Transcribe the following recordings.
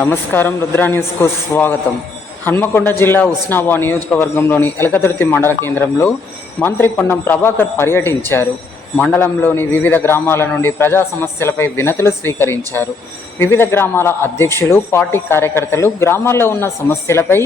నమస్కారం రుద్రా న్యూస్కు స్వాగతం. హన్మకొండ జిల్లా ఉస్నాబా నియోజకవర్గంలోని ఎలకతుర్తి మండల కేంద్రంలో మంత్రి పొన్నం ప్రభాకర్ పర్యటించారు. మండలంలోని వివిధ గ్రామాల నుండి ప్రజా సమస్యలపై వినతులు స్వీకరించారు. వివిధ గ్రామాల అధ్యక్షులు పార్టీ కార్యకర్తలు గ్రామాల్లో ఉన్న సమస్యలపై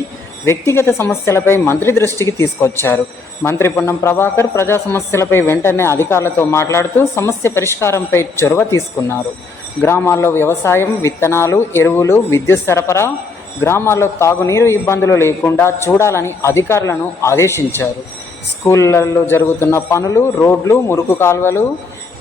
వ్యక్తిగత సమస్యలపై మంత్రి దృష్టికి తీసుకొచ్చారు. మంత్రి పొన్నం ప్రభాకర్ ప్రజా సమస్యలపై వెంటనే అధికారులతో మాట్లాడుతూ సమస్య పరిష్కారంపై చొరవ తీసుకున్నారు. గ్రామాల్లో వ్యవసాయం విత్తనాలు ఎరువులు విద్యుత్ సరఫరా గ్రామాల్లో తాగునీరు ఇబ్బందులు లేకుండా చూడాలని అధికారులను ఆదేశించారు. స్కూళ్ళల్లో జరుగుతున్న పనులు రోడ్లు మురుకు కాలువలు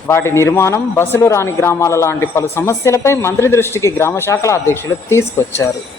వాటి నిర్మాణం బస్సులు రాని గ్రామాల లాంటి పలు సమస్యలపై మంత్రి దృష్టికి గ్రామ శాఖల అధ్యక్షులు తీసుకొచ్చారు.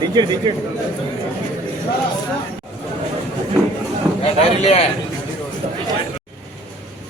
దించండి దించండి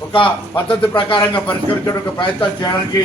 ఒక పద్ధతి ప్రకారంగా పరిష్కరించడానికి ప్రయత్నం చేయడానికి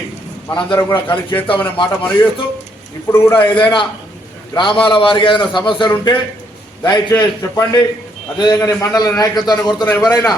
మనందరం కూడా కలిసి చేస్తామనే మాట మనం చేస్తూ ఇప్పుడు కూడా ఏదైనా గ్రామాల వారికి ఏదైనా సమస్యలు ఉంటే దయచేసి చెప్పండి. అదేవిధంగా నీ మండల నాయకత్వాన్ని కొడుతున్న ఎవరైనా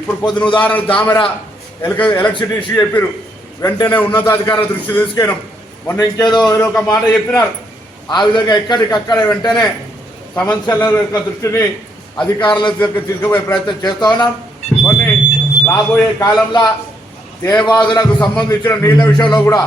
ఇప్పుడు పొద్దున ఉదాహరణ దామెర ఎలక ఎలక్ట్రిసిటీ ఇష్యూ చెప్పారు వెంటనే ఉన్నతాధికారుల దృష్టి తీసుకెళ్ళాం. మొన్న ఇంకేదో ఒక మాట చెప్పినారు. ఆ విధంగా ఎక్కడికక్కడ వెంటనే సమస్యల యొక్క దృష్టిని అధికారుల దగ్గర తీసుకుపోయే ప్రయత్నం చేస్తా ఉన్నాం. కొన్ని రాబోయే కాలంలో దేవాదులకు సంబంధించిన నీళ్ళ విషయంలో కూడా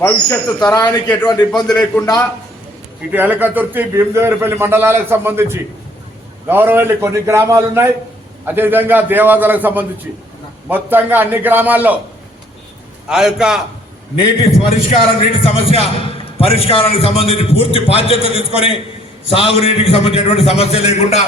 భవిష్యత్తు తరానికి ఎటువంటి ఇబ్బంది లేకుండా ఇటు ఎలకతుర్తి భీమదేవరిపల్లి మండలాలకు సంబంధించి గౌరవల్లి కొన్ని గ్రామాలు ఉన్నాయి. అదేవిధంగా దేవాదులకు సంబంధించి మొత్తంగా అన్ని గ్రామాల్లో ఆ యొక్క నీటి పరిష్కారం నీటి సమస్య పరిష్కారానికి సంబంధించి పూర్తి బాధ్యత తీసుకొని సాగునీటికి సంబంధించినటువంటి సమస్య లేకుండా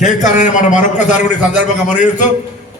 చేస్తానని మనం మరొక్కసారి కూడా ఈ సందర్భంగా మనవిస్తూ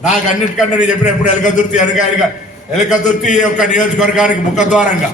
నాకు అన్నిటికంటే నేను చెప్పిన ఎలకదుర్తి ఎనగా ఎలకదుర్తి యొక్క నియోజకవర్గానికి ముఖద్వారంగా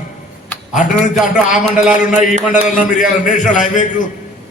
అటు నుంచి అటు ఆ మండలాలు ఉన్నాయి ఈ మండలంలో మీరు ఇలా నేషనల్ హైవేకు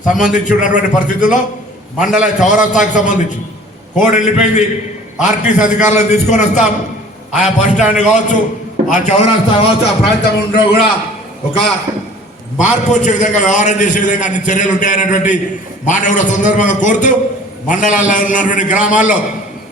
సంబంధించి ఉన్నటువంటి పరిస్థితుల్లో మండల చౌరస్తాకు సంబంధించి కోడ్ వెళ్ళిపోయింది. ఆర్టీసీ అధికారులను తీసుకొని వస్తాం. ఆ బస్ స్టాండ్ కావచ్చు ఆ చౌరస్తా కావచ్చు ఆ ప్రాంతంలో కూడా ఒక మార్పు వచ్చే విధంగా వ్యవహారం చేసే విధంగా అన్ని చర్యలు ఉంటాయనేటువంటి మాట కూడా సందర్భంగా కోరుతూ మండలాల్లో ఉన్నటువంటి గ్రామాల్లో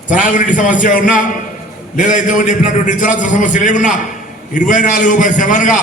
త్రాగునీటి సమస్య ఉన్నా లేదా ఇంతకుముందు చెప్పినటువంటి ఇతరత్వ సమస్యలు ఏమున్నా ఇరవై నాలుగు బై సెవెన్గా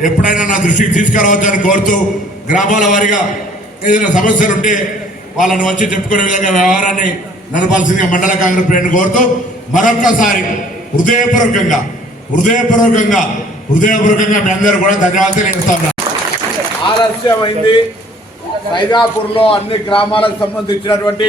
ఎప్పుడైనా నా దృష్టికి తీసుకురావచ్చని కోరుతూ గ్రామాల వారిగా ఏదైనా సమస్యలు ఉంటే వాళ్ళని వచ్చి చెప్పుకునే విధంగా వ్యవహారాన్ని నడపాల్సిందిగా మండల కాంగ్రెస్ ప్రేరణ కోరుతూ మరొక్కసారి హృదయపూర్వకంగా హృదయపూర్వకంగా హృదయపూర్వకంగా మీ అందరూ కూడా ధన్యవాదాలు తెలుస్తాను ఆలస్యమైంది. సైదాపూర్లో అన్ని గ్రామాలకు సంబంధించినటువంటి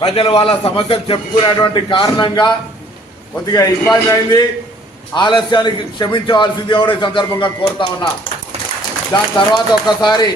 ప్రజలు వాళ్ళ సమస్యలు చెప్పుకునేటువంటి కారణంగా కొద్దిగా ఇబ్బంది అయింది. ఆలస్యానికి క్షమించవలసింది ఎవరో సందర్భంగా కోరుతా ఉన్నా. దాని తర్వాత ఒక్కసారి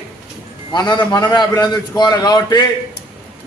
మనను మనమే అభినందించుకోవాలి కాబట్టి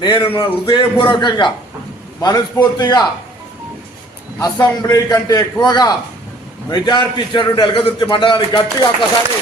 నేను హృదయపూర్వకంగా మనస్ఫూర్తిగా అసెంబ్లీ కంటే ఎక్కువగా మెజారిటీ ఇచ్చినటువంటి ఎలకదుర్తి మండలాన్ని గట్టిగా ఒక్కసారి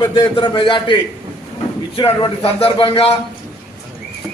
పెద్ద ఎత్తున మెజార్టీ ఇచ్చినటువంటి సందర్భంగా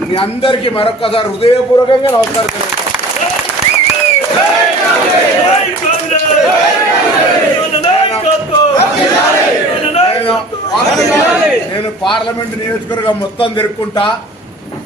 మీ అందరికీ మరొక్కసారి హృదయపూర్వకంగా నమస్కారం నేను పార్లమెంట్ నియోజకవర్గం మొత్తం తిరుక్కుంటా.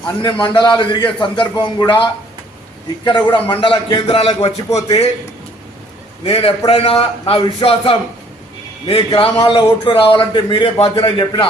అన్ని మండలాలు తిరిగే సందర్భం కూడా ఇక్కడ కూడా మండల కేంద్రాలకు వచ్చిపోతే నేను ఎప్పుడైనా నా విశ్వాసం మీ గ్రామాల్లో ఓట్లు రావాలంటే మీరే బాధ్యత అని చెప్పిన.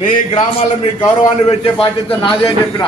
మీ గ్రామాల్లో మీ గౌరవాన్ని పెంచే బాధ్యత నాదే అని చెప్పిన.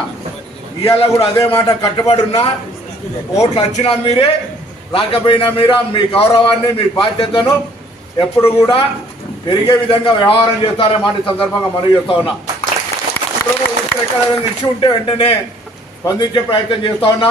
ఇవాళ కూడా అదే మాట కట్టుబడి ఉన్నా ఓట్లు వచ్చినా మీరే రాకపోయినా మీరా మీ గౌరవాన్ని మీ బాధ్యతను ఎప్పుడు కూడా పెరిగే విధంగా వ్యవహారం చేస్తారనే మాట సందర్భంగా మనవి చేస్తా ఉన్నా. ఇప్పుడు ఇక్కడ ఇష్యూ ఉంటే వెంటనే స్పందించే ప్రయత్నం చేస్తా ఉన్నా.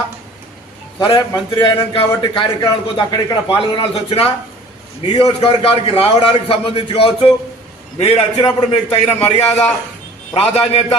సరే మంత్రి అయినాను కాబట్టి కార్యక్రమాల కొద్ది అక్కడిక్కడ పాల్గొనాల్సి వచ్చినా నియోజకవర్గానికి రావడానికి సంబంధించి కావచ్చు మీరు వచ్చినప్పుడు మీకు తగిన మర్యాద ప్రాధాన్యత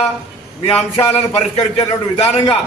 మీ అంశాలను పరిష్కరించేటువంటి విధానంగా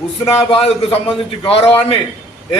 హుస్నాబాద్కు సంబంధించి గౌరవాన్ని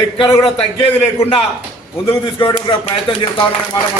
ఎక్కడ కూడా తగ్గేది లేకుండా ముందుకు తీసుకోవడానికి ప్రయత్నం చేస్తా ఉన్నాను మనం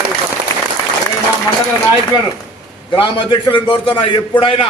నేను మా మండల నాయకులను గ్రామ అధ్యక్షులను కోరుతున్నా. ఎప్పుడైనా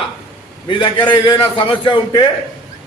మీ దగ్గర ఏదైనా సమస్య ఉంటే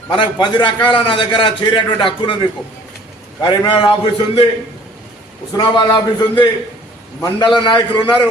మనకు పది రకాల నా దగ్గర చేరేటువంటి హక్కును మీకు. కరీంనగర్ ఆఫీస్ ఉంది హుస్నాబాద్ ఆఫీస్ ఉంది మండల నాయకులు ఉన్నారు.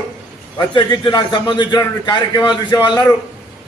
ప్రత్యేకించి నాకు సంబంధించినటువంటి కార్యక్రమాలు చూసేవాళ్ళు ఉన్నారు.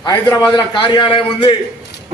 హైదరాబాద్లో కార్యాలయం ఉంది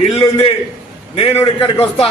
ఇల్లు ఉంది. నేను ఇక్కడికి వస్తా.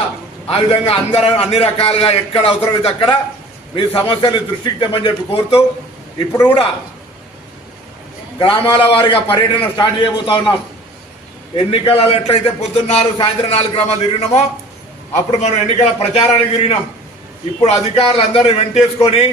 ఆ విధంగా అందరూ అన్ని రకాలుగా ఎక్కడ అవసరమైతే అక్కడ మీ సమస్యలు దృష్టికి తెమ్మని చెప్పి కోరుతూ ఇప్పుడు కూడా గ్రామాల వారిగా పర్యటన స్టార్ట్ చేయబోతా ఉన్నాం. ఎన్నికలలో ఎట్లయితే పొద్దున్నారు సాయంత్రం నాలుగు గ్రామాలు తిరిగినామో అప్పుడు మనం ఎన్నికల ప్రచారానికి తిరిగినాం. ఇప్పుడు అధికారులు అందరినీ వెంటేసుకొని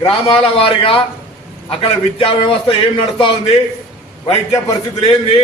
గ్రామాల వారిగా అక్కడ విద్యా వ్యవస్థ ఏం నడుస్తూ ఉంది వైద్య పరిస్థితులు ఏంది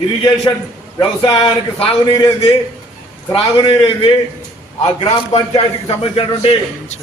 ఇరిగేషన్ వ్యవసాయానికి సాగునీరేంది త్రాగునీరేంది ఆ గ్రామ పంచాయతీకి సంబంధించినటువంటి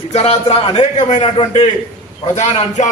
ఇతరత్ర అనేకమైనటువంటి ప్రధాన అంశాలు